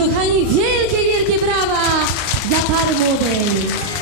kochani, wielkie, wielkie brawa dla pary młodej.